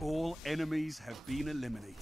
All enemies have been eliminated.